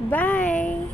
Bye.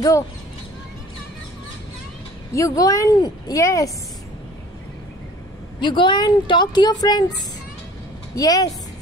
Go. You go and yes. You go and talk to your friends. Yes.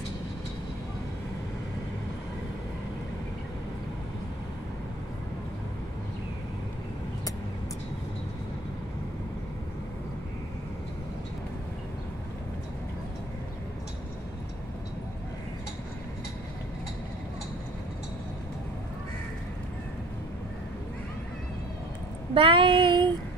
Bye.